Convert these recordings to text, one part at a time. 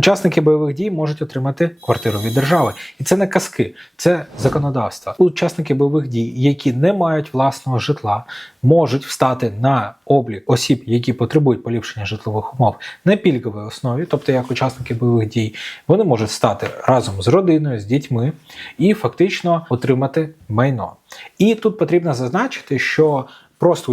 Учасники бойових дій можуть отримати квартиру від держави, і це не казки, це законодавство. Учасники бойових дій, які не мають власного житла, можуть встати на облік осіб, які потребують поліпшення житлових умов на пільговій основі, тобто як учасники бойових дій, вони можуть стати разом з родиною, з дітьми і фактично отримати майно. І тут потрібно зазначити, що Просто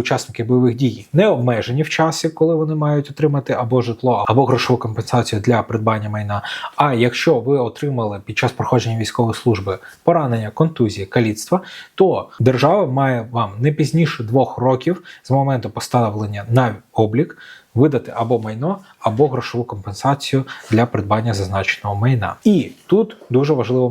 учасники бойових дій не обмежені в часі, коли вони мають отримати або житло, або грошову компенсацію для придбання майна. А якщо ви отримали під час проходження військової служби поранення, контузії, каліцтва, то держава має вам не пізніше двох років з моменту поставлення на облік видати або майно, або грошову компенсацію для придбання зазначеного майна. І тут дуже важливий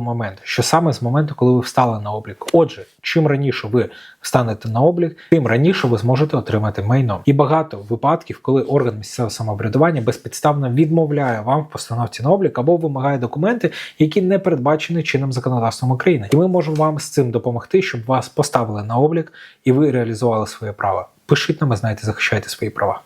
момент, що саме з моменту, коли ви встали на облік. Отже, чим раніше ви встанете на облік, тим раніше ви зможете отримати майно. І багато випадків, коли орган місцевого самоврядування безпідставно відмовляє вам в постановці на облік або вимагає документи, які не передбачені чинним законодавством України. І ми можемо вам з цим допомогти, щоб вас поставили на облік і ви реалізували своє право. Пишіть нам, знаєте, захищайте свої права.